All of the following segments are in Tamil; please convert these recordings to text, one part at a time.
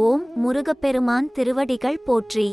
ஓம் முருகப்பெருமான் திருவடிகள் போற்றி.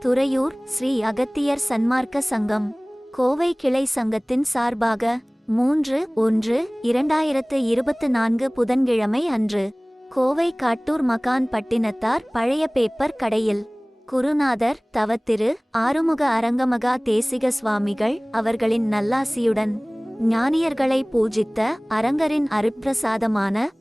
துறையூர் ஸ்ரீ அகத்தியர் சன்மார்க்க சங்கம். கோவை கிளை சங்கத்தின் சார்பாக மூன்று ஒன்று இரண்டாயிரத்து இருபத்து நான்கு புதன்கிழமை அன்று கோவை காட்டூர் மகான் பட்டினத்தார் பழைய பேப்பர் கடையில் குருநாதர் தவத்திரு ஆறுமுக அரங்கமகா தேசிக சுவாமிகள் அவர்களின் நல்லாசியுடன் ஞானியர்களை பூஜித்த அரங்கரின் அருப்பிரசாதமான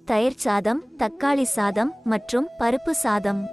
தயிர் சாதம் தக்காளி சாதம் மற்றும் பருப்பு சாதம்.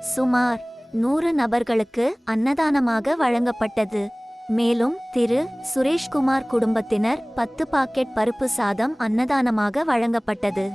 சுமார் நூறு நபர்களுக்கு அன்னதானமாக வழங்கப்பட்டது. மேலும் திரு. சுரேஷ்குமார் குடும்பத்தினர் பத்து பாக்கெட் பருப்பு சாதம் அன்னதானமாக வழங்கப்பட்டது.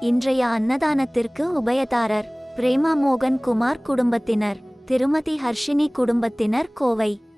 இன்றைய அன்னதானத்திற்கு உபயதாரர் பிரேமா மோகன் குமார் குடும்பத்தினர் திருமதி ஹர்ஷினி குடும்பத்தினர் கோவை.